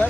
Qué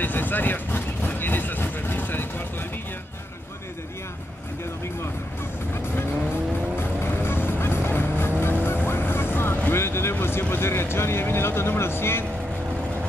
necesaria aquí en esta superficie de cuarto de milla. Día, domingo. Bueno, tenemos tiempos de reacción y ya viene el auto número 100.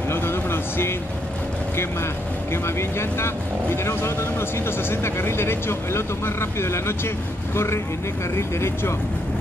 El auto número 100 quema, quema bien llanta. Y tenemos el auto número 160, carril derecho. El auto más rápido de la noche corre en el carril derecho.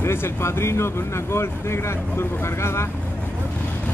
Eres el padrino con una Golf negra turbo cargada.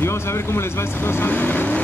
Y vamos a ver cómo les va a estos.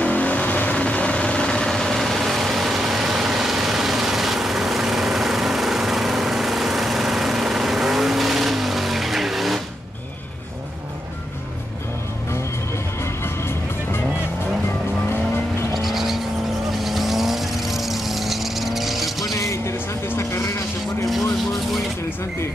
Y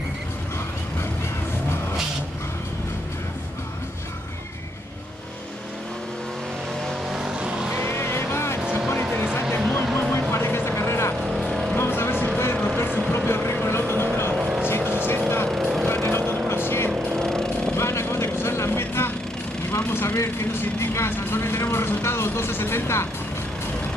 vamos a ver qué nos indica. Sansón, tenemos resultados 12.70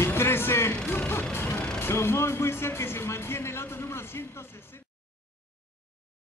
y 13. Son muy, muy cerca